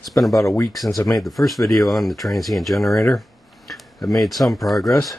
It's been about a week since I made the first video on the transient generator. I've made some progress.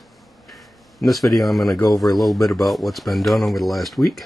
In this video I'm going to go over a little bit about what's been done over the last week.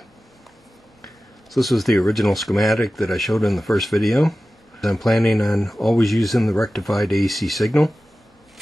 So this was the original schematic that I showed in the first video. I'm planning on always using the rectified AC signal.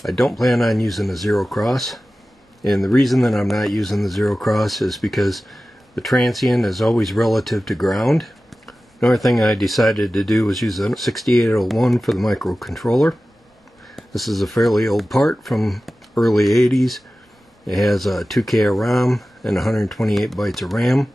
I don't plan on using a zero cross. And the reason that I'm not using the zero cross is because the transient is always relative to ground Another thing I decided to do was use a 6801 for the microcontroller. This is a fairly old part from early 80s. It has a 2K of ROM and 128 bytes of RAM.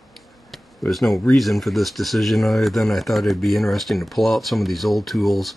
There was no reason for this decision other than I thought it'd be interesting to pull out some of these old tools.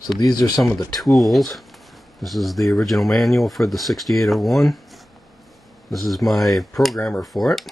So these are some of the tools. This is the original manual for the 6801. This is my programmer for it.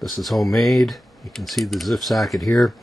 This is homemade. You can see the ZIF socket here.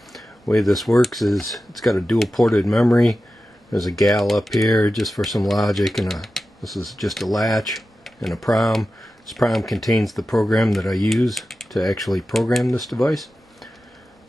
The way this works is it's got a dual ported memory. There's a GAL up here just for some logic and a, this is just a latch and a PROM. This PROM contains the program that I use to actually program this device.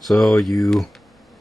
So you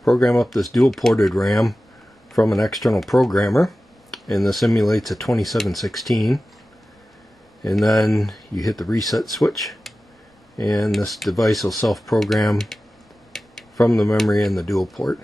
program up this dual ported RAM from an external programmer and this emulates a 2716 and then you hit the reset switch and this device will self-program from the memory and the dual port.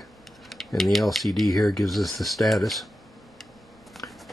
And the LCD here gives us the status.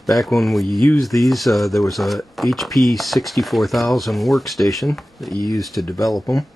Back when we used these uh, there was a HP 64000 workstation that you used to develop them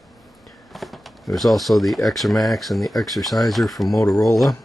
there's also the EXORmacs and the EXORciser from Motorola.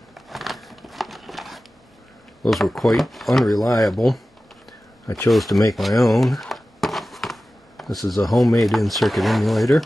Those were quite unreliable. I chose to make my own this is a homemade in-circuit emulator.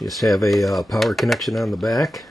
You just have a uh, power connection on the back.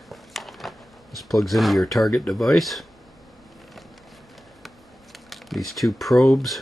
This plugs into your target device. These two probes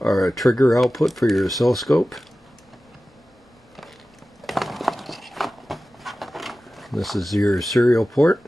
are a trigger output for your oscilloscope. This is your serial port.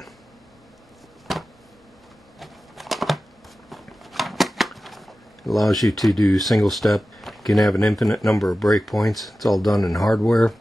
Allows you to do single step. You can have an infinite number of breakpoints. It's all done in hardware.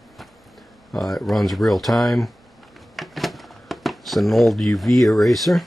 Uh, it runs real time. It's an old UV eraser.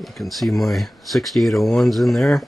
You can see my 6801s in there.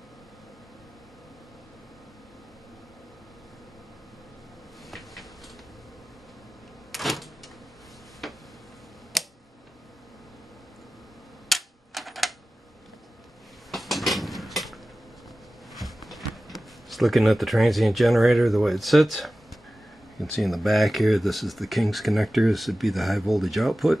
Just looking at the transient generator, the way it sits. You can see in the back here, this is the King's connector. This would be the high voltage output.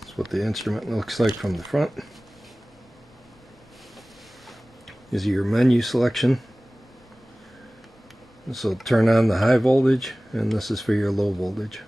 That's what the instrument looks like from the front. Is your menu selection. This will turn on the high voltage, and this is for your low voltage.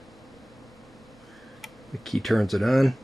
The key turns it on.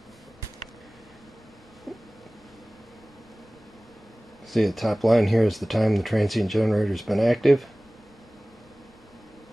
See the top line here is the time the transient generator has been active.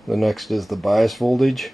The next is the bias voltage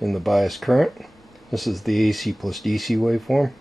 and the bias current. This is the AC plus DC waveform.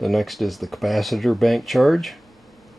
The next is the capacitor bank charge.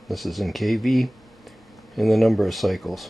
This is in kV. And the number of cycles.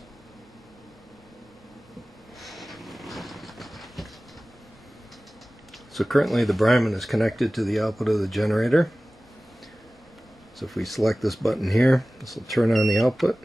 So currently the Brymen is connected to the output of the generator. So if we select this button here, this will turn on the output.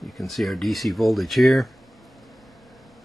You can see our DC voltage here.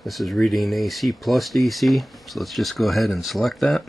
This is reading AC plus DC, so let's just go ahead and select that.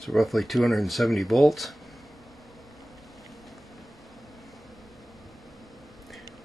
So roughly 270 volts.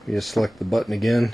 You just select the button again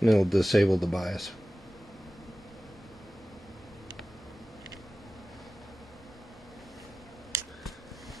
and it'll disable the bias.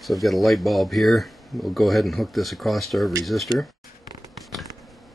So I've got a light bulb here. We'll go ahead and hook this across to our resistor.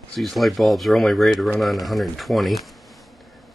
So these light bulbs are only rated to run on 120.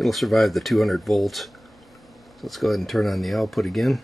It'll survive the 200 volts. So let's go ahead and turn on the output again.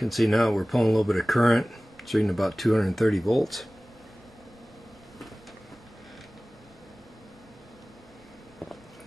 Can see now we're pulling a little bit of current. It's reading about 230 volts.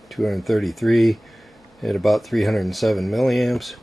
Two hundred thirty-three at about three hundred and seven milliamps.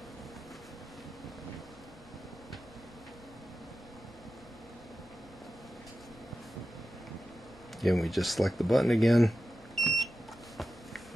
Again, we just select the button again.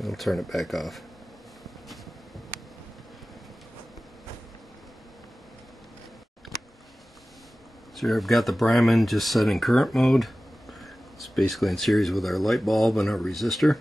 We'll turn it back off. So here I've got the Brymen just set in current mode. It's basically in series with our light bulb and our resistor.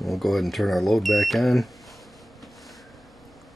We'll go ahead and turn our load back on.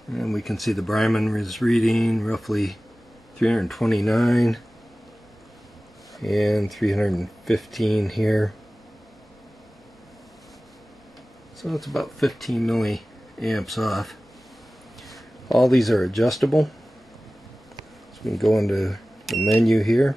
And we can see the Brymen is reading roughly 329 and 315 here. So it's about 15 milliamps off. All these are adjustable. So we can go into the menu here.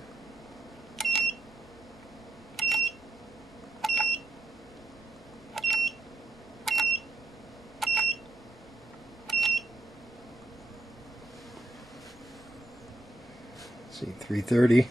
see 330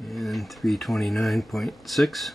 and 329.6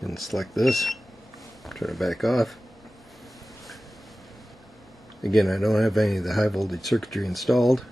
and select this turn it back off Again, I don't have any of the high voltage circuitry installed,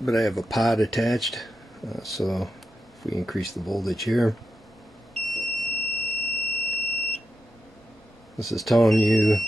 but I have a pot attached, uh, so if we increase the voltage here, this is telling you,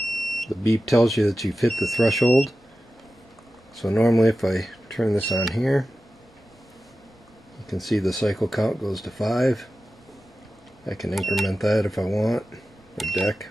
the beep tells you that you've hit the threshold. So normally if I turn this on here, you can see the cycle count goes to 5. I can increment that if I want, or deck.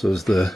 So as the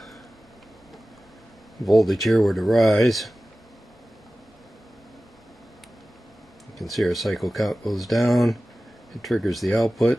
voltage here were to rise, you can see our cycle count goes down. It triggers the output.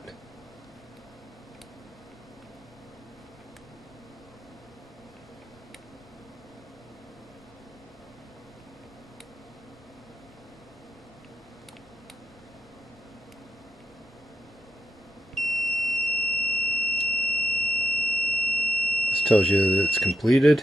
Tells you that it's completed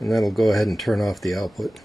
and that'll go ahead and turn off the output.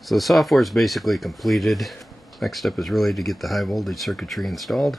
So the software is basically completed. Next step is really to get the high voltage circuitry installed.